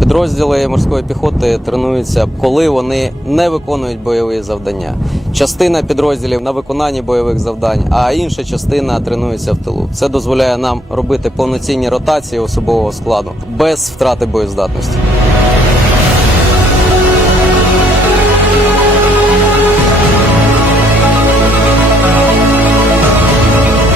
Підрозділи морської піхоти тренуються, коли вони не виконують бойові завдання. Частина підрозділів на виконанні бойових завдань, а інша частина тренується в тилу. Це дозволяє нам робити повноцінні ротації особового складу без втрати боєздатності.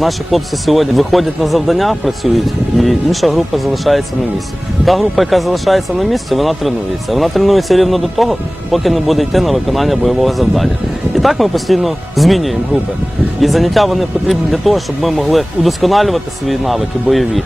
Наші хлопці сьогодні виходять на завдання, працюють, і інша група залишається на місці. Та група, яка залишається на місці, вона тренується. Вона тренується рівно до того, поки не буде йти на виконання бойового завдання. І так ми постійно змінюємо групи. І заняття вони потрібні для того, щоб ми могли удосконалювати свої навики бойові.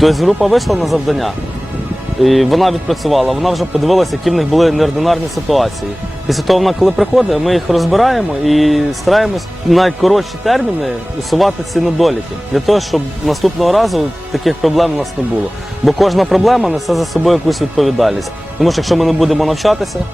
Тобто група вийшла на завдання, і вона відпрацювала, вона вже подивилася, які в них були неординарні ситуації. Після того вона, коли приходить, ми їх розбираємо і стараємось в найкоротші терміни усувати ці недоліки для того, щоб наступного разу таких проблем у нас не було. Бо кожна проблема несе за собою якусь відповідальність. Тому що якщо ми не будемо навчатися,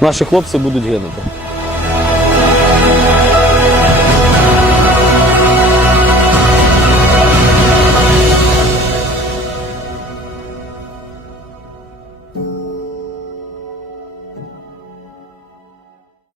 наші хлопці будуть гинути.